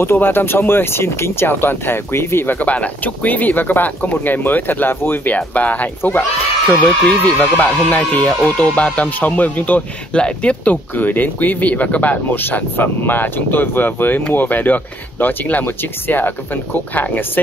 Ô tô 360 xin kính chào toàn thể quý vị và các bạn ạ. Chúc quý vị và các bạn có một ngày mới thật là vui vẻ và hạnh phúc ạ. Thưa với quý vị và các bạn, hôm nay thì à, ô tô 360 của chúng tôi lại tiếp tục gửi đến quý vị và các bạn một sản phẩm mà chúng tôi vừa mới mua về được. Đó chính là một chiếc xe ở cái phân khúc hạng C,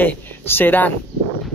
sedan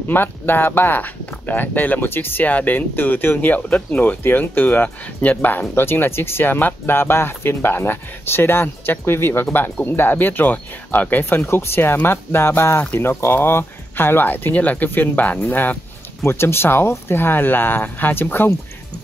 Mazda 3 Đấy, đây là một chiếc xe đến từ thương hiệu rất nổi tiếng từ à, Nhật Bản. Đó chính là chiếc xe Mazda 3 phiên bản à, sedan. Chắc quý vị và các bạn cũng đã biết rồi. Ở cái phân khúc xe Mazda 3 thì nó có hai loại. Thứ nhất là cái phiên bản uh, 1.6 Thứ hai là 2.0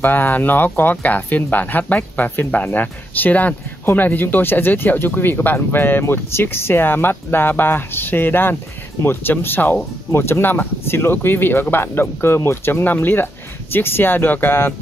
và nó có cả phiên bản hatchback và phiên bản uh, sedan. Hôm nay thì chúng tôi sẽ giới thiệu cho quý vị các bạn về một chiếc xe Mazda 3 sedan 1.6 1.5 ạ. Xin lỗi quý vị và các bạn, động cơ 1.5 lít ạ. Chiếc xe được uh,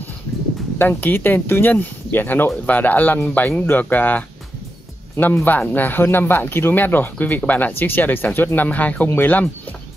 đăng ký tên tư nhân biển Hà Nội và đã lăn bánh được à, uh, 5 vạn hơn 5 vạn km rồi. Quý vị các bạn ạ, chiếc xe được sản xuất năm 2015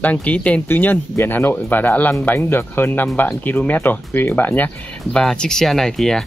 đăng ký tên tư nhân biển Hà Nội và đã lăn bánh được hơn 5 vạn km rồi quý vị các bạn nhé. Và chiếc xe này thì à,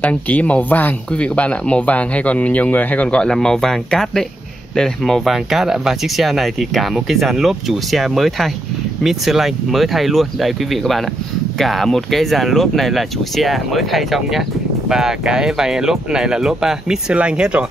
đăng ký màu vàng quý vị các bạn ạ, màu vàng hay còn nhiều người hay còn gọi là màu vàng cát đấy. Đây này, màu vàng cát ạ. và chiếc xe này thì cả một cái dàn lốp chủ xe mới thay Michelin mới thay luôn đây quý vị các bạn ạ cả một cái dàn lốp này là chủ xe mới thay trong nhá và cái vài lốp này là lốp à, Michelin hết rồi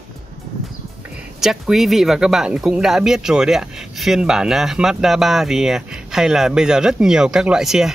Chắc quý vị và các bạn cũng đã biết rồi đấy ạ. Phiên bản uh, Mazda 3 thì à, hay là bây giờ rất nhiều các loại xe.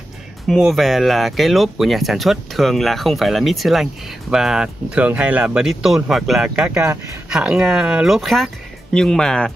Mua về là cái lốp của nhà sản xuất thường là không phải là Michelin và thường hay là Bridgestone hoặc là các uh, hãng uh, lốp khác. Nhưng mà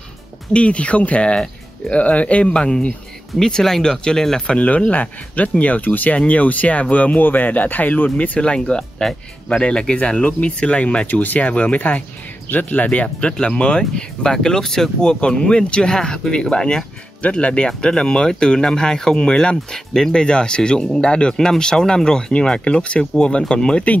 đi thì không thể uh, êm bằng Michelin được cho nên là phần lớn là rất nhiều chủ xe nhiều xe vừa mua về đã thay luôn Michelin cơ ạ. Đấy và đây là cái dàn lốp Michelin mà chủ xe vừa mới thay rất là đẹp rất là mới. Và cái lốp sơ cua còn nguyên chưa hạ quý vị các bạn nhé. Rất là đẹp rất là mới từ năm 2015 đến bây giờ sử dụng cũng đã được 5 6 năm rồi nhưng mà cái lốp sơ cua vẫn còn mới tinh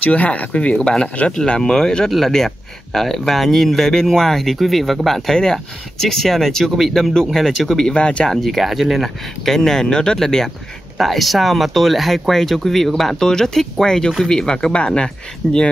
chưa hạ quý vị các bạn ạ. Rất là mới rất là đẹp. Đấy, và nhìn về bên ngoài thì quý vị và các bạn thấy đấy ạ. Chiếc xe này chưa có bị đâm đụng hay là chưa có bị va chạm gì cả cho nên là cái nền nó rất là đẹp tại sao mà tôi lại hay quay cho quý vị và các bạn? Tôi rất thích quay cho quý vị và các bạn là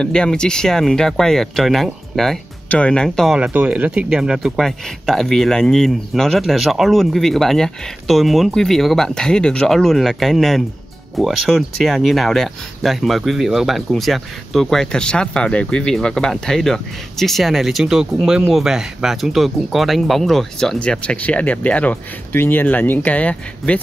đem chiếc xe mình ra quay ở trời nắng. Đấy, trời nắng to là tôi rất thích đem ra tôi quay. Tại vì là nhìn nó rất là rõ luôn quý vị và các bạn nhé. Tôi muốn quý vị và các bạn thấy được rõ luôn là cái nền của sơn xe như nào đây ạ? Đây, mời quý vị và các bạn cùng xem. Tôi quay thật sát vào để quý vị và các bạn thấy được. Chiếc xe này thì chúng tôi cũng mới mua về và chúng tôi cũng có đánh bóng rồi, dọn dẹp sạch sẽ, đẹp đẽ rồi. Tuy nhiên là những cái vết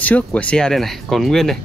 xước của xe đây này, còn nguyên này,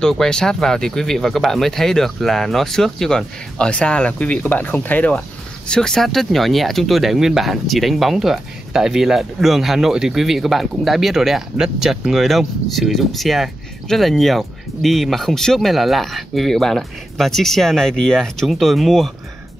tôi quay sát vào thì quý vị và các bạn mới thấy được là nó xước chứ còn ở xa là quý vị các bạn không thấy đâu ạ. Xước sát rất nhỏ nhẹ, chúng tôi để nguyên bản, chỉ đánh bóng thôi ạ. Tại vì là đường Hà Nội thì quý vị các bạn cũng đã biết rồi đấy ạ. Đất chật, người đông, sử dụng xe rất là nhiều đi mà không xước mới là lạ quý vị các bạn ạ. Và chiếc xe này thì à, chúng tôi mua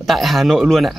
tại Hà Nội luôn ạ.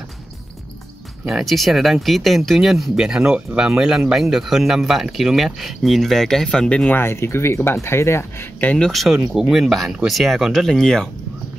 À, chiếc xe này đăng ký tên tư nhân biển Hà Nội và mới lăn bánh được hơn 5 vạn km Nhìn về cái phần bên ngoài thì quý vị các bạn thấy đấy ạ Cái nước sơn của nguyên bản của xe còn rất là nhiều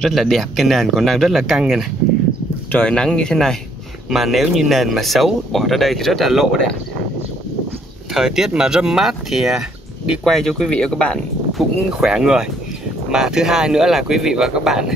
Rất là đẹp, cái nền còn đang rất là căng này này. Trời nắng như thế này Mà nếu như nền mà xấu bỏ ra đây thì rất là lộ đấy ạ. Thời tiết mà râm mát thì à, đi quay cho quý vị và các bạn cũng khỏe người mà thứ hai nữa là quý vị và các bạn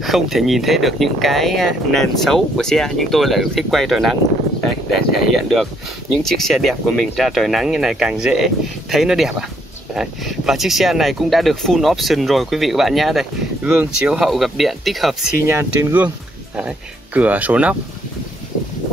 không thể nhìn thấy được những cái à, nền xấu của xe nhưng tôi lại thích quay trời nắng Đấy, để thể hiện được những chiếc xe đẹp của mình ra trời nắng như này càng dễ thấy nó đẹp à Đấy. Và chiếc xe này cũng đã được full option rồi quý vị và các bạn nhé đây Gương chiếu hậu gập điện tích hợp xi nhan trên gương Đấy. Cửa số nóc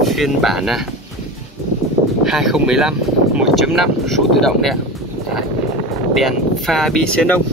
Phiên bản à, 2015 1.5 số tự động đẹp. Đấy. Đèn pha bi xế nông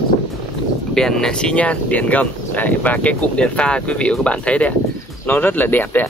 Đèn xi nhan, đèn gầm. Đấy. Và cái cụm đèn pha quý vị và các bạn thấy đấy Nó rất là đẹp đấy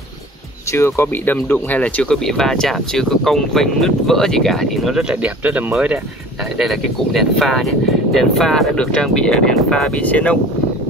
chưa có bị đâm đụng hay là chưa có bị va chạm chưa có cong vênh nứt vỡ gì cả thì nó rất là đẹp rất là mới đấy đấy đây là cái cụm đèn pha nhé. Đèn pha đã được trang bị ở đèn pha bi xenon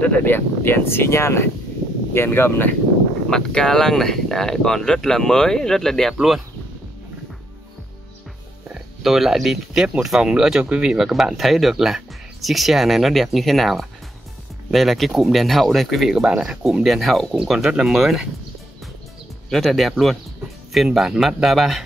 rất là đẹp đèn xi nhan này đèn gầm này mặt ca lăng này. Đấy, còn rất là mới rất là đẹp luôn tôi lại đi tiếp một vòng nữa cho quý vị và các bạn thấy được là chiếc xe này nó đẹp như thế nào ạ. Đây là cái cụm đèn hậu đây quý vị các bạn ạ. Cụm đèn hậu cũng còn rất là mới này. Rất là đẹp luôn. Phiên bản Mazda 3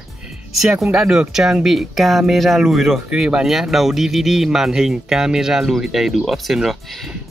Xe cũng đã được trang bị camera lùi rồi quý vị và bạn nhé. Đầu DVD, màn hình, camera lùi đầy đủ option rồi.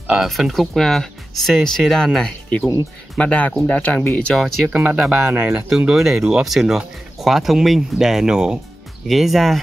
Ở phân khúc à, C sedan này thì cũng Mazda cũng đã trang bị cho chiếc Mazda 3 này là tương đối đầy đủ option rồi. Khóa thông minh, đè nổ, ghế da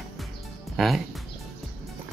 Đấy.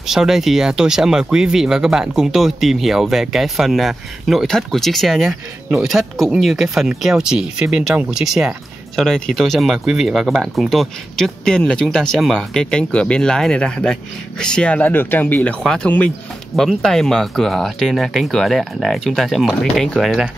Sau đây thì à, tôi sẽ mời quý vị và các bạn cùng tôi tìm hiểu về cái phần à, nội thất của chiếc xe nhé. Nội thất cũng như cái phần keo chỉ phía bên trong của chiếc xe. Sau đây thì tôi sẽ mời quý vị và các bạn cùng tôi. Trước tiên là chúng ta sẽ mở cái cánh cửa bên lái này ra. Đây, xe đã được trang bị là khóa thông minh. Bấm tay mở cửa trên à, cánh cửa đây ạ. Đấy, chúng ta sẽ mở cái cánh cửa này ra.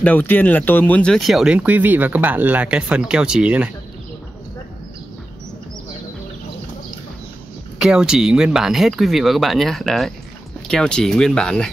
Đầu tiên là tôi muốn giới thiệu đến quý vị và các bạn là cái phần keo chỉ đây này. Keo chỉ nguyên bản hết quý vị và các bạn nhé. Đấy, keo chỉ nguyên bản này.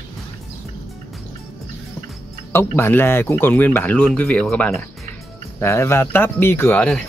Ốc bản lề cũng còn nguyên bản luôn quý vị và các bạn ạ. Đấy, và táp bi cửa này.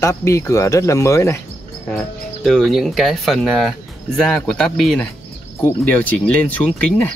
Táp bi cửa rất là mới này. Đấy, từ những cái phần uh, da của táp bi này cụm điều chỉnh lên xuống kính này.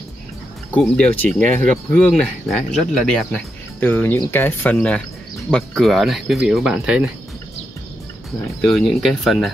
Cụm điều chỉnh uh, gập gương này. Đấy, rất là đẹp này. Từ những cái phần uh, bậc cửa này quý vị và các bạn thấy này. Đấy, từ những cái phần này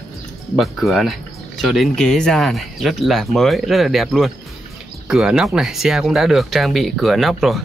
bậc cửa này cho đến ghế da này rất là mới rất là đẹp luôn. Cửa nóc này xe cũng đã được trang bị cửa nóc rồi.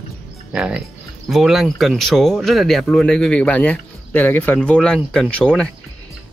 Đấy. Vô lăng cần số rất là đẹp luôn đây quý vị các bạn nhé. Đây là cái phần vô lăng cần số này.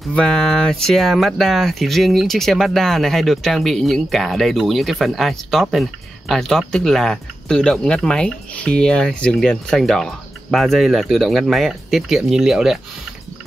Và xe Mazda thì riêng những chiếc xe Mazda này hay được trang bị những cả đầy đủ những cái phần iStop này, này. iStop tức là tự động ngắt máy khi à, dừng đèn xanh đỏ. 3 giây là tự động ngắt máy tiết kiệm nhiên liệu đấy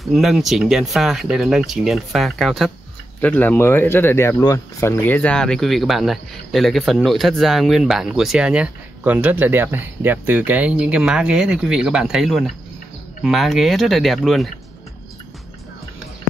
Nâng chỉnh đèn pha, đây là nâng chỉnh đèn pha cao thấp rất là mới rất là đẹp luôn. Phần ghế da đây quý vị các bạn này đây là cái phần nội thất da nguyên bản của xe nhé. Còn rất là đẹp này đẹp từ cái những cái má ghế đây quý vị các bạn thấy luôn này. Má ghế rất là đẹp luôn này.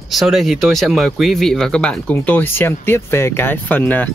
sau đây thì tôi sẽ mời quý vị và các bạn cùng tôi xem tiếp về cái phần uh,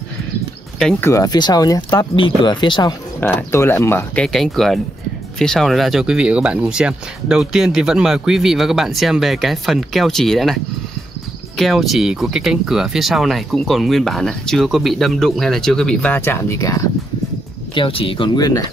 cánh cửa phía sau nhé tắp bi cửa phía sau. À, tôi lại mở cái cánh cửa phía sau này ra cho quý vị và các bạn cùng xem. Đầu tiên thì vẫn mời quý vị và các bạn xem về cái phần keo chỉ đã này keo chỉ của cái cánh cửa phía sau này cũng còn nguyên bản này chưa có bị đâm đụng hay là chưa có bị va chạm gì cả. Keo chỉ còn nguyên này.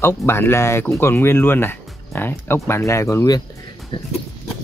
Ốc bản lề cũng còn nguyên luôn này. Đấy, ốc bản lề còn nguyên.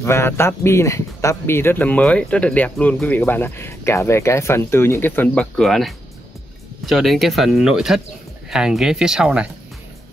Và táp bi này táp bi rất là mới rất là đẹp luôn quý vị các bạn ạ. Cả về cái phần từ những cái phần bậc cửa này cho đến cái phần nội thất hàng ghế phía sau này.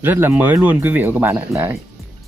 Rất là mới luôn quý vị và các bạn ạ. Đấy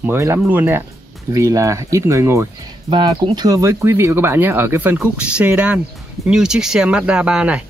mới lắm luôn đấy ạ vì là ít người ngồi. Và cũng thưa với quý vị và các bạn nhé ở cái phân khúc sedan như chiếc xe Mazda 3 này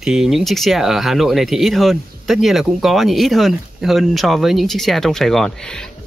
thì những chiếc xe ở Hà Nội này thì ít hơn. Tất nhiên là cũng có nhưng ít hơn hơn so với những chiếc xe trong Sài Gòn.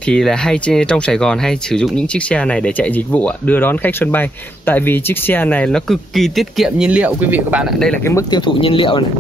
Thì là hay trong Sài Gòn hay sử dụng những chiếc xe này để chạy dịch vụ đưa đón khách sân bay. Tại vì chiếc xe này nó cực kỳ tiết kiệm nhiên liệu quý vị và các bạn ạ. Đây là cái mức tiêu thụ nhiên liệu này.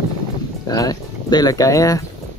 Đấy, đây là cái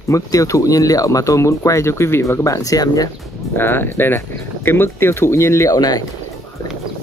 mức tiêu thụ nhiên liệu mà tôi muốn quay cho quý vị và các bạn xem nhé. Đấy, đây này. Cái mức tiêu thụ nhiên liệu này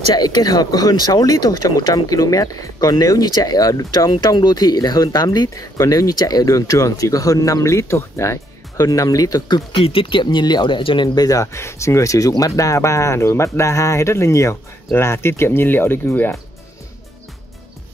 chạy kết hợp có hơn 6 lít thôi trong 100 km còn nếu như chạy ở trong trong đô thị là hơn 8 lít. Còn nếu như chạy ở đường trường chỉ có hơn 5 lít thôi. Đấy hơn 5 lít thôi. Cực kỳ tiết kiệm nhiên liệu đấy. Cho nên bây giờ người sử dụng Mazda 3 rồi Mazda 2 rất là nhiều là tiết kiệm nhiên liệu đấy quý vị ạ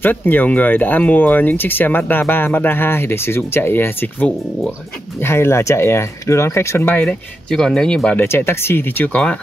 rất nhiều người đã mua những chiếc xe Mazda 3, Mazda 2 để sử dụng chạy à, dịch vụ hay là chạy à, đưa đón khách sân bay đấy. Chứ còn nếu như bảo để chạy taxi thì chưa có ạ.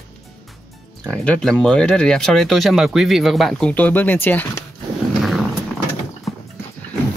Đấy, rất là mới rất là đẹp. Sau đây tôi sẽ mời quý vị và các bạn cùng tôi bước lên xe.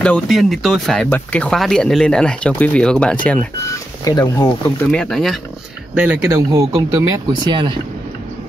Đầu tiên thì tôi phải bật cái khóa điện này lên đã này cho quý vị và các bạn xem này. Cái đồng hồ công tơ mét đã nhá. Đây là cái đồng hồ công tơ mét của xe này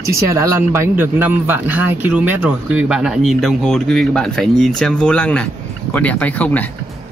chiếc xe đã lăn bánh được 5 vạn 2 km rồi. Quý vị bạn ạ nhìn đồng hồ quý vị các bạn phải nhìn xem vô lăng này có đẹp hay không này.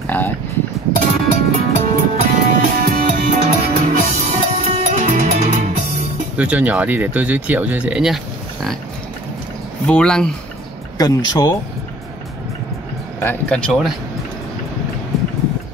Đấy. tôi cho nhỏ đi để tôi giới thiệu cho dễ nhá. Đấy. vô lăng cần số. Đấy, cần số này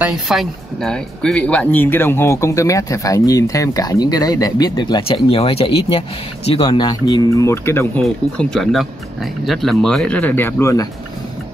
tay phanh. Đấy quý vị các bạn nhìn cái đồng hồ công tơ mét thì phải nhìn thêm cả những cái đấy để biết được là chạy nhiều hay chạy ít nhé. Chứ còn à, nhìn một cái đồng hồ cũng không chuẩn đâu. Đấy, rất là mới rất là đẹp luôn này.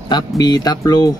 Tắp bi tắp lô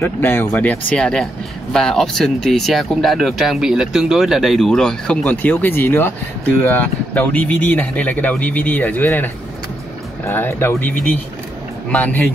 rất đều và đẹp xe đấy ạ. Và option thì xe cũng đã được trang bị là tương đối là đầy đủ rồi không còn thiếu cái gì nữa. Từ à, đầu DVD này đây là cái đầu DVD ở dưới đây này. Đấy, đầu DVD màn hình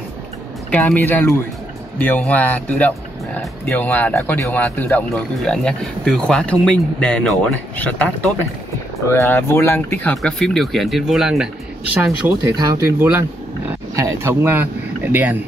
camera lùi điều hòa tự động. Đấy, điều hòa đã có điều hòa tự động rồi quý vị bạn nhé. Từ khóa thông minh đè nổ này start tốt này. Rồi à, vô lăng tích hợp các phím điều khiển trên vô lăng này sang số thể thao trên vô lăng. Đấy, hệ thống à, đèn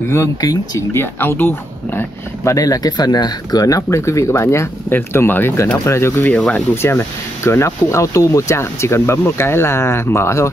gương kính chỉnh điện auto. Đấy. và đây là cái phần à, cửa nóc đây quý vị các bạn nhé. Đây tôi mở cái cửa nóc ra cho quý vị và các bạn cùng xem này. Cửa nóc cũng auto một chạm chỉ cần bấm một cái là mở thôi.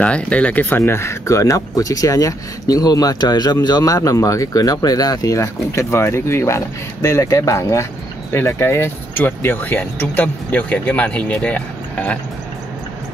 Đấy, đây là cái phần à, cửa nóc của chiếc xe nhé. Những hôm à, trời râm gió mát mà mở cái cửa nóc này ra thì là cũng tuyệt vời đấy quý vị các bạn ạ. Đây là cái bảng, à, đây là cái chuột điều khiển trung tâm Điều khiển cái màn hình này đây ạ. Đấy.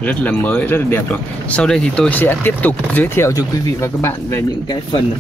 Rất là mới, rất là đẹp rồi. Sau đây thì tôi sẽ tiếp tục giới thiệu cho quý vị và các bạn về những cái phần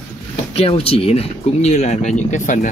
keo chỉ này Cũng như là về những cái phần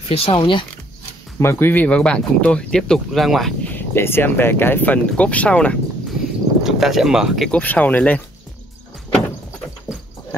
phía sau nhé. Mời quý vị và các bạn cùng tôi tiếp tục ra ngoài Để xem về cái phần cốp sau nào. Chúng ta sẽ mở cái cốp sau này lên.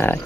Đấy.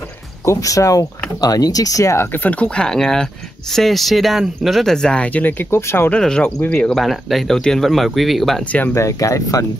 Cốp sau ở những chiếc xe ở cái phân khúc hạng à, C sedan nó rất là dài cho nên cái cốp sau rất là rộng quý vị và các bạn ạ. Đây đầu tiên vẫn mời quý vị và các bạn xem về cái phần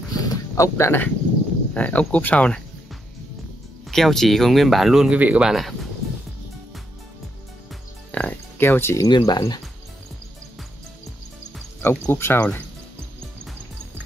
ốc đã này. Đấy, ốc cốp sau này. Keo chỉ còn nguyên bản luôn quý vị và các bạn ạ. Đấy, keo chỉ nguyên bản này. Ốc cốp sau này.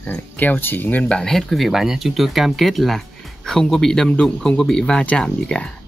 Đấy, keo chỉ nguyên bản hết quý vị và bạn nhé. Chúng tôi cam kết là không có bị đâm đụng, không có bị va chạm gì cả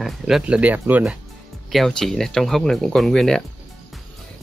Đấy, rất là đẹp luôn này. Keo chỉ này trong hốc này cũng còn nguyên đấy ạ.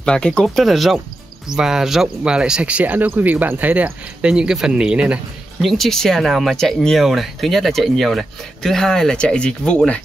Và cái cốp rất là rộng và rộng và lại sạch sẽ nữa quý vị các bạn thấy đấy ạ. Đây những cái phần nỉ này này những chiếc xe nào mà chạy nhiều này thứ nhất là chạy nhiều này thứ hai là chạy dịch vụ này.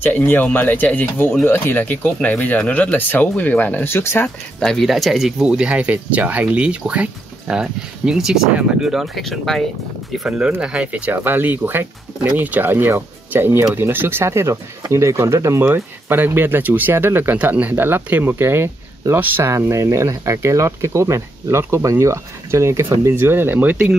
Chạy nhiều mà lại chạy dịch vụ nữa thì là cái cốp này bây giờ nó rất là xấu quý vị các bạn nó xước sát tại vì đã chạy dịch vụ thì hay phải chở hành lý của khách. Đấy. những chiếc xe mà đưa đón khách sân bay ấy, thì phần lớn là hay phải chở vali của khách. Nếu như chở nhiều chạy nhiều thì nó xước sát hết rồi. Nhưng đây còn rất là mới. Và đặc biệt là chủ xe rất là cẩn thận này đã lắp thêm một cái lót sàn này nữa này à cái lót cái cốp này, này lót cốp bằng nhựa. Cho nên cái phần bên dưới này lại mới tinh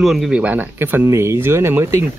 luôn quý vị bạn ạ. Cái phần nỉ dưới này mới tinh.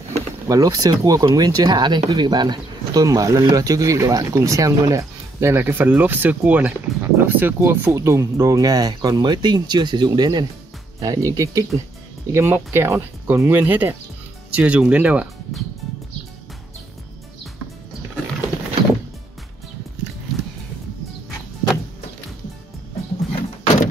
Và lốp sơ cua còn nguyên chưa hạ đây quý vị bạn này tôi mở lần lượt cho quý vị các bạn cùng xem luôn đây ạ. Đây là cái phần lốp sơ cua này. Lốp sơ cua phụ tùng đồ nghề còn mới tinh chưa sử dụng đến đây này đấy những cái kích này những cái móc kéo này còn nguyên hết đấy ạ. Chưa dùng đến đâu ạ.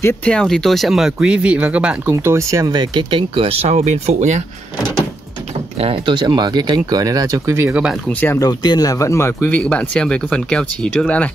Tiếp theo thì tôi sẽ mời quý vị và các bạn cùng tôi xem về cái cánh cửa sau bên phụ nhé. Đấy, tôi sẽ mở cái cánh cửa này ra cho quý vị và các bạn cùng xem. Đầu tiên là vẫn mời quý vị và các bạn xem về cái phần keo chỉ trước đã này.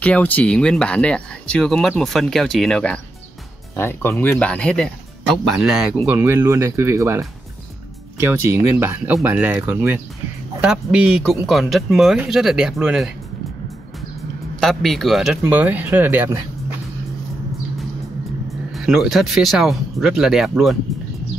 Keo chỉ nguyên bản đây ạ Chưa có mất một phân keo chỉ nào cả. Đấy, còn nguyên bản hết đấy Ốc bản lề cũng còn nguyên luôn đây quý vị các bạn ạ. Keo chỉ nguyên bản, ốc bản lề còn nguyên. Táp bi cũng còn rất mới, rất là đẹp luôn đây này. Táp bi cửa rất mới, rất là đẹp này. Nội thất phía sau rất là đẹp luôn.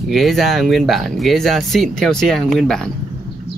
Ghế da nguyên bản, ghế da xịn theo xe nguyên bản.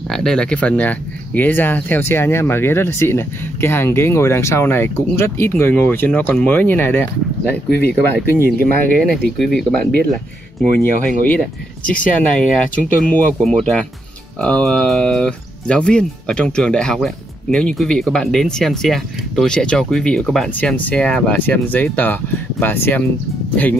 À, Đây là cái phần à, ghế da theo xe nhé mà ghế rất là xịn này. Cái hàng ghế ngồi đằng sau này cũng rất ít người ngồi cho nó còn mới như này đây ạ đấy quý vị các bạn cứ nhìn cái má ghế này thì quý vị các bạn biết là ngồi nhiều hay ngồi ít ạ. Chiếc xe này à, chúng tôi mua của một uh, giáo viên ở trong trường đại học đấy nếu như quý vị các bạn đến xem xe tôi sẽ cho quý vị các bạn xem xe và xem giấy tờ và xem hình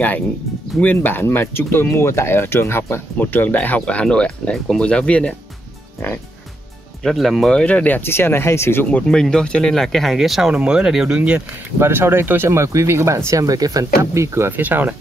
ảnh nguyên bản mà chúng tôi mua tại ở trường học một trường đại học ở Hà Nội đấy của một giáo viên đấy, đấy rất là mới, rất là đẹp. Chiếc xe này hay sử dụng một mình thôi, cho nên là cái hàng ghế sau nó mới là điều đương nhiên. Và sau đây tôi sẽ mời quý vị các bạn xem về cái phần tắp bi cửa phía sau này.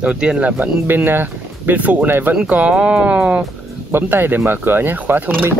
Đầu tiên là vẫn bên à, bên phụ này vẫn có bấm tay để mở cửa nhé, khóa thông minh,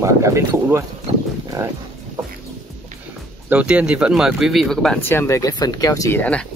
mở cả bên phụ luôn. Đấy. đầu tiên thì vẫn mời quý vị và các bạn xem về cái phần keo chỉ đã này.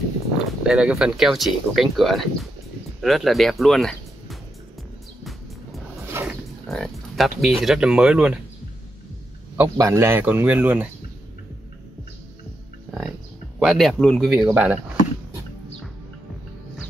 Đây là cái phần keo chỉ của cánh cửa này. Rất là đẹp luôn này. Đấy. tắp bi thì rất là mới luôn này ốc bản lề còn nguyên luôn này. Đấy, quá đẹp luôn quý vị và các bạn ạ.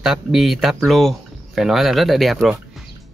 Tapi bi lô phải nói là rất là đẹp rồi.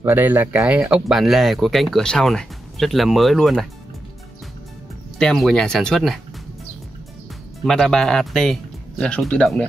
Và đây là cái ốc bản lề của cánh cửa sau này rất là mới luôn này. Tem của nhà sản xuất này. Mazda 3 AT là số tự động nữa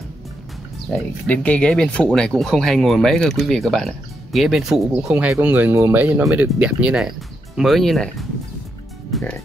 Đấy, đến cái ghế bên phụ này cũng không hay ngồi mấy cơ quý vị các bạn ạ. Ghế bên phụ cũng không hay có người ngồi mấy thì nó mới được đẹp như này mới như này. Đấy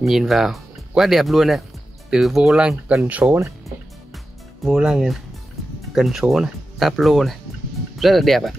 nhìn vào, quá đẹp luôn này từ vô lăng, cần số này. Vô lăng này, cần số này, táp lô này. Rất là đẹp ạ.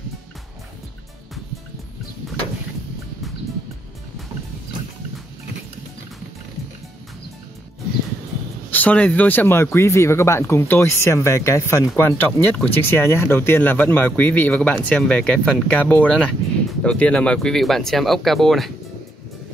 Sau đây thì tôi sẽ mời quý vị và các bạn cùng tôi xem về cái phần quan trọng nhất của chiếc xe nhé. Đầu tiên là vẫn mời quý vị và các bạn xem về cái phần cabo đó này. Đầu tiên là mời quý vị và bạn xem ốc cabo này.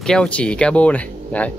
Keo chỉ cabo này. Đấy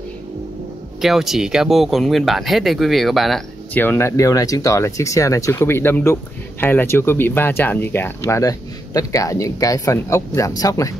keo chỉ cabo còn nguyên bản hết đây quý vị và các bạn ạ. Chiều này, điều này chứng tỏ là chiếc xe này chưa có bị đâm đụng hay là chưa có bị va chạm gì cả. Và đây tất cả những cái phần ốc giảm sóc này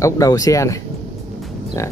ốc đầu xe này. Đấy.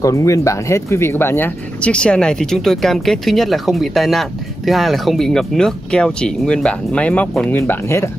còn nguyên bản hết quý vị các bạn nhé. Chiếc xe này thì chúng tôi cam kết thứ nhất là không bị tai nạn thứ hai là không bị ngập nước keo chỉ nguyên bản máy móc còn nguyên bản hết ạ.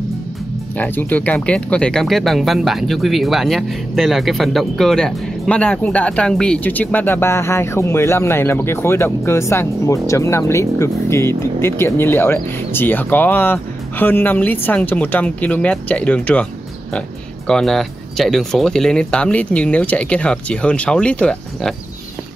Đấy, chúng tôi cam kết có thể cam kết bằng văn bản cho quý vị các bạn nhé. Đây là cái phần động cơ đấy ạ. Mazda cũng đã trang bị cho chiếc Mazda 3 2015 này là một cái khối động cơ xăng 1.5 lít cực kỳ tiết kiệm nhiên liệu đấy. Chỉ có hơn 5 lít xăng cho 100 km chạy đường trường. Đấy. còn à, chạy đường phố thì lên đến 8 lít nhưng nếu chạy kết hợp chỉ hơn 6 lít thôi ạ. Đấy.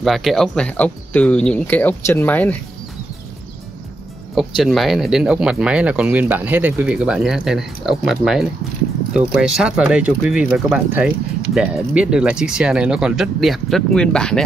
và cái ốc này ốc từ những cái ốc chân máy này ốc chân máy này đến ốc mặt máy là còn nguyên bản hết đây quý vị các bạn nhé. Đây này ốc mặt máy này. Tôi quay sát vào đây cho quý vị và các bạn thấy để biết được là chiếc xe này nó còn rất đẹp rất nguyên bản đấy,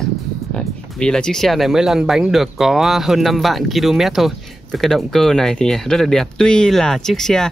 đấy. vì là chiếc xe này mới lăn bánh được có hơn 5 vạn km thôi. Với cái động cơ này thì rất là đẹp. Tuy là chiếc xe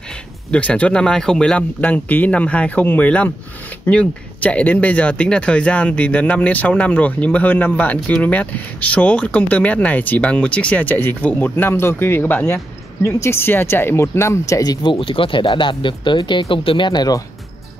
được sản xuất năm 2015 đăng ký năm 2015 nhưng chạy đến bây giờ tính ra thời gian thì là 5 đến 6 năm rồi nhưng mới hơn 5 vạn km. Số công tơ mét này chỉ bằng một chiếc xe chạy dịch vụ một năm thôi quý vị các bạn nhé. Những chiếc xe chạy một năm chạy dịch vụ thì có thể đã đạt được tới cái công tơ mét này rồi.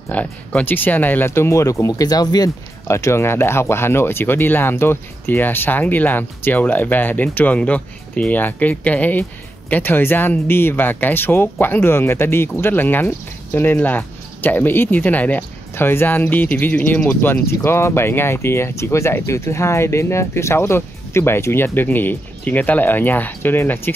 Đấy. Còn chiếc xe này là tôi mua được của một cái giáo viên ở trường à, đại học ở Hà Nội chỉ có đi làm thôi. Thì à, sáng đi làm chiều lại về đến trường thôi. Thì à, cái cái cái thời gian đi và cái số quãng đường người ta đi cũng rất là ngắn, cho nên là chạy mới ít như thế này đấy ạ. Thời gian đi thì ví dụ như một tuần chỉ có 7 ngày thì chỉ có dạy từ thứ hai đến ờ, thứ sáu thôi, thứ bảy, chủ nhật được nghỉ thì người ta lại ở nhà, cho nên là chiếc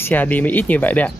xe đi mới ít như vậy đấy ạ.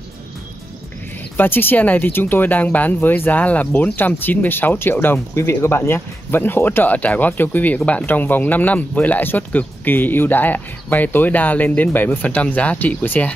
Và chiếc xe này thì chúng tôi đang bán với giá là 496 triệu đồng, quý vị và các bạn nhé. Vẫn hỗ trợ trả góp cho quý vị và các bạn trong vòng 5 năm với lãi suất cực kỳ ưu đãi Vay tối đa lên đến 70% giá trị của xe.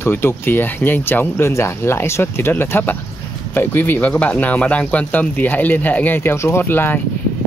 Thủ tục thì à, nhanh chóng, đơn giản, lãi suất thì rất là thấp ạ. Vậy quý vị và các bạn nào mà đang quan tâm thì hãy liên hệ ngay theo số hotline.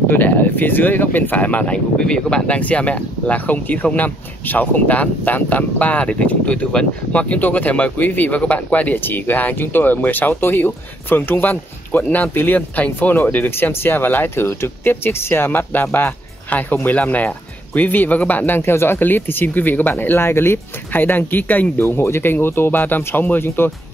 Tôi để ở phía dưới góc bên phải màn ảnh của quý vị và các bạn đang xem ạ là 0905 608 883 để được chúng tôi tư vấn. Hoặc chúng tôi có thể mời quý vị và các bạn qua địa chỉ cửa hàng chúng tôi ở 16 Tô Hữu, phường Trung Văn, quận Nam Từ Liêm, thành phố Hà Nội để được xem xe và lái thử trực tiếp chiếc xe Mazda 3 2015 này ạ. Quý vị và các bạn đang theo dõi clip thì xin quý vị và các bạn hãy like clip, hãy đăng ký kênh để ủng hộ cho kênh ô tô 360 chúng tôi.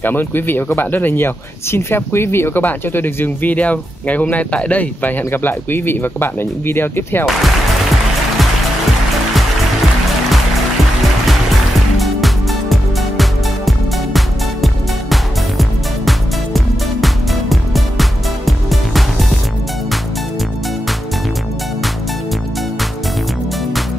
Cảm ơn quý vị và các bạn rất là nhiều. Xin phép quý vị và các bạn cho tôi được dừng video ngày hôm nay tại đây và hẹn gặp lại quý vị và các bạn ở những video tiếp theo.